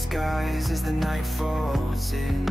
skies as the night falls in.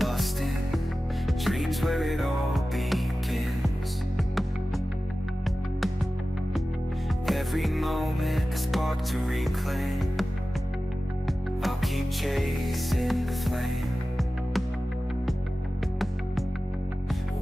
Lost in dreams where it all begins. Every moment a spark to reclaim. I'll keep chasing the flame.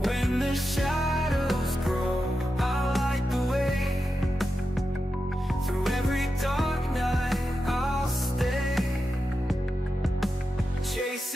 When the shadows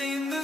Chasing the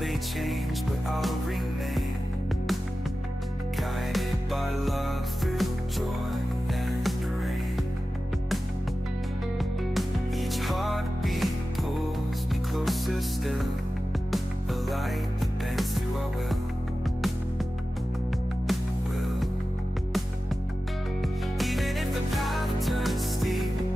May change, but I'll remain Guided by love through joy and rain. Each heartbeat pulls me closer still. A light that bends through our Will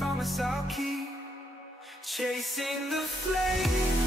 promise I'll keep. Chasing the flame,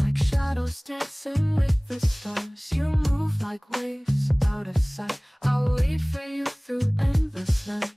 Like shadows dancing with the stars. You move like waves out of sight. I'll wait for you through endless night.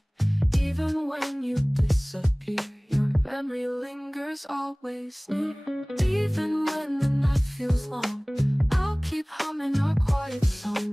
Even when you disappear Your memory lingers always near. Even when the night feels long I'll keep humming our quiet song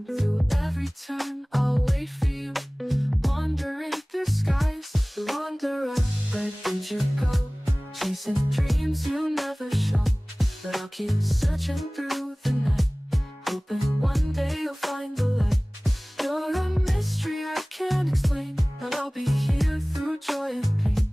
But I'll be here through joy and pain.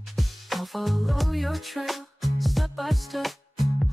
I'll follow your trail, step by step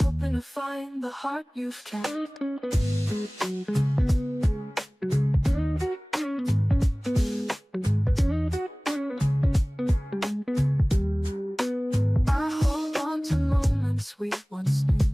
Hoping to find the heart you've kept I hold on to moments we once knew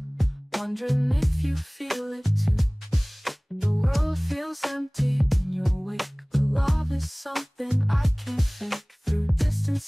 Wondering if you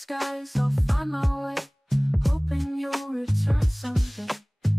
skies I'll find my way Hoping you'll return someday.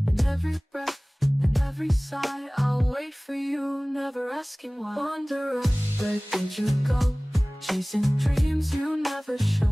In every breath, in every sigh I'll wait for you, never asking why. Wanderer, where did you go? Chasing dreams you never show.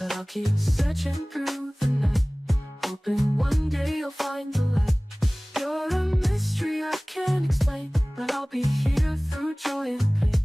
But I'll keep searching through the night Hoping one day you'll find the light. You're a mystery I can't explain But I'll be here through joy and pain.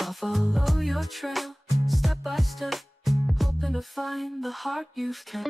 I'll follow your trail, step by step to find the heart you've kept.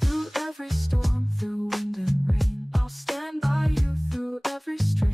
Through every storm, through wind and rain, I'll stand by you through every strain.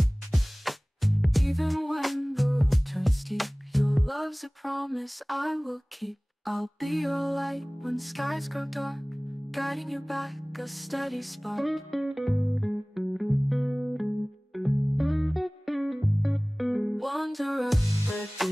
Even when the road turns steep, your love's a promise I will keep. I'll be your light when skies grow dark, guiding you back a steady spark.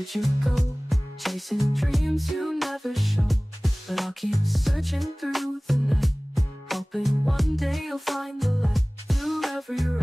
Did you go? Chasing dreams you never show. But I'll keep searching through the night, hoping one day you'll find the light. Through every rise,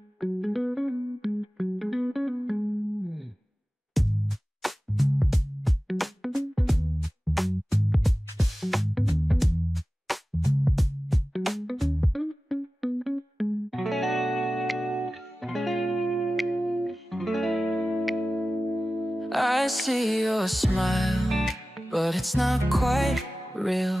see your smile, but it's not quite real.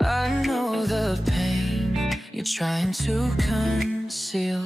I know the pain you're trying to conceal.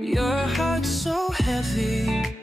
Your heart's so heavy,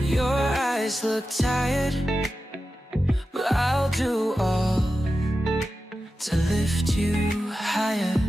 your eyes look tired, but I'll do all to lift you higher.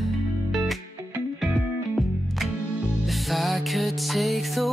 If I could take the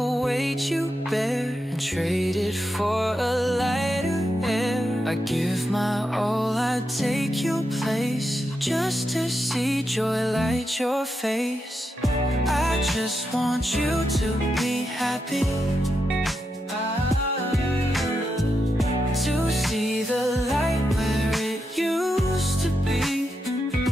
bear and trade it for a lighter air, I'd give my all, I'd take your place just to see joy light your face. I just want you to be happy.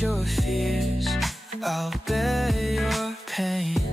Your fears, I'll bear your pain.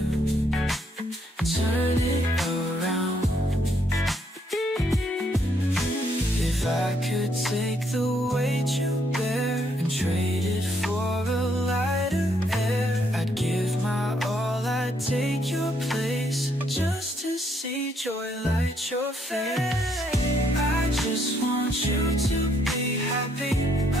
Be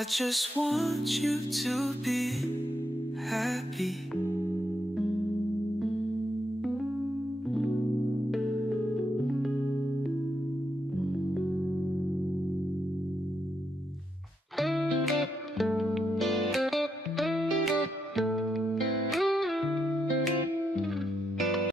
I just want you to be.